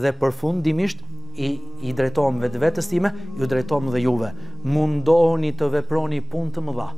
Dhe përfundimisht i i drejtohem vetvetes time, ju drejtohem dhe juve. Mundohuni të veproni punë të mëdha.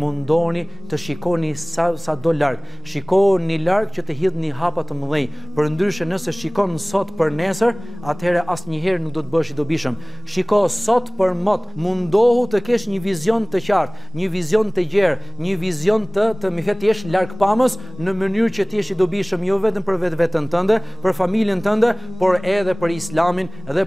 Mundohuni të shikoni sa sado larg. Shikoni larg që të hidhni hapa të mëdhenj. Përndryshe nëse shikon sot për nesër, atëherë asnjëherë nuk do të bëhesh i dobishëm. Shiko sot për mot, mundohu të kesh një vizion të qartë, një vizion të gjerë, një vizion të të me thënë të jesh largpamës në mënyrë që të jesh i dobishëm jo vetëm për vetveten tënde, për familjen tënde, por edhe për Islamin dhe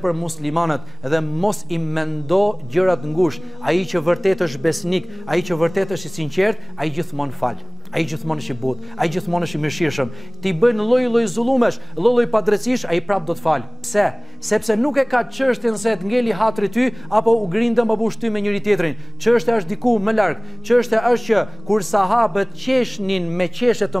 për muslimanët dhe mos i mendo gjërat ngushtë. Ai që vërtet është besnik, ai që vërtet është i sinqertë, ai gjithmonë fal. Ai gjithmonë është i butë, ai gjithmonë është i mëshirshëm. T'i bëjnë lloj lloj zullumesh, lloj lloj padrejtësish, ai prap do të fal. Pse? Sepse nuk e ka çështjen se të ngeli hatri ty apo u grindëm ne bashkë me njëri tjetrin. Çështja është diku më larg. Çështja është që kur sahabët qeshnin me qeshe të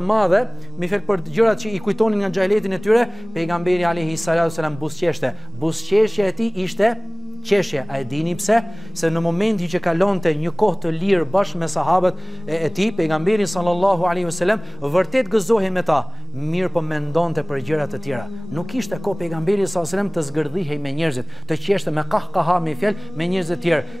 madhe, me thënë për gjërat që i kujtonin nga xhahilijeti e tyre, pejgamberi alaihi salatu selam buzëqeshte. Buzëqeshja e tij ishte qeshje. A e dini pse? Se në momentin që kalonte një kohë të lirë bashkë me sahabët e, e tij, pejgamberin sallallahu alaihi wasallam Vërtet gëzohej me ta, mirëpo mendonte për gjëra të tjera. Nuk kishte kohë Pejgamberi sallallahu alajhi wasallam të zgërdhihej me njerëzit, të qeshte me kahkaha, me thënë me njerëzit e tjerë.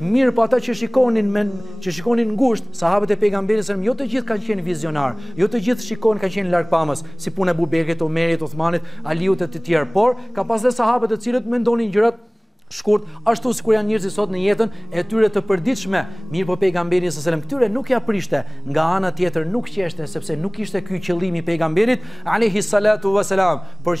Mirëpo ata që shikonin me që shikonin ngushtë, sahabët e Pejgamberit sallallahu alajhi wasallam, jo të gjithë kanë qenë vizionarë, jo të gjithë shikojnë kanë qenë largpamës, si puna e Abu Bekrit, Omerit, Uthmanit, Aliut e të tjerë, por ka pas dhe sahabë të cilët mendonin gjërat shkurt, ashtu sikur janë njerëzit sot në jetën e tyre të përditshme, mirëpo pejgamberi sallallahu alajhi wasallam këtyre nuk ia prishte, nga ana tjetër nuk qeshte sepse nuk ishte ky qëllimi i pejgamberit alaihi salatu wasalam, por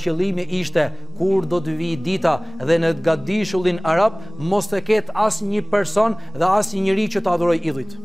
qëllimi ishte kur do të vijë dita dhe në gadishullin arab mos të ketë asnjë person dhe asnjë njeri që të adhurojë idhujt.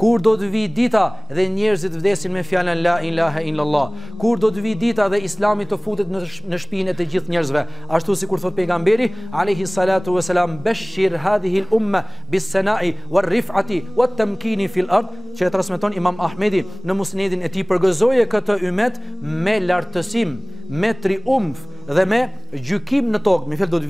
Kur do të vijë dita dhe njerëzit vdesin me fjalën la ilaha illallah, Kur do të vijë dita dhe Islami të futet në në shpijën e të gjithë njerëzve, ashtu sikur thot pejgamberi alayhi salatu wasalam bashir hadhihi al-umma bis-sana'i war-rif'ati wat-tamkini fil ard, që e transmeton Imam Ahmedi në Musnedin e tij, përgëzoje këtë ymet me lartësim, me triumf dhe me gjykim në tokë. Me thënë do të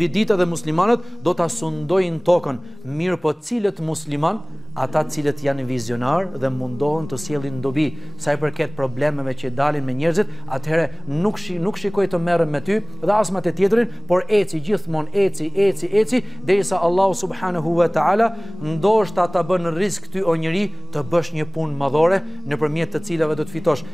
vijë dita dhe muslimanët do ta sundojnë tokën. Mirëpo cilët muslimanë? Ata të cilët janë vizionarë dhe mundohen të sjellin dobi, sa i përket problemeve që dalin me njerëzit, atëherë nuk shi, nuk shikoj të merrem me ty dhe as me të tjetrin, por eci gjithmonë, eci, eci, eci, derisa Allahu subhanahu wa taala ndoshta ta bën rrisk ty o njeri të bësh një punë madhore, nëpërmjet të cilave do të fitosh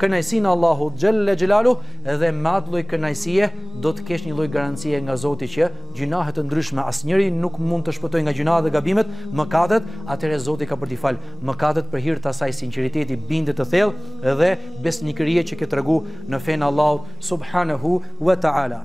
kënaqësinë e Allahut xhelle xhelalu dhe me atë lloj kënaqësie do të kesh një lloj garancie nga Zoti që gjynahe të ndryshme, asnjëri nuk mund të shpëtojë nga gjynahet dhe gabimet, mëkatet, atëherë Zoti ka për t'i fal mëkatet për hir të asaj sinqeriteti, bindje të thellë dhe besnikërie që ke tregu në fenë e Allahut subhanehu wa ta'ala.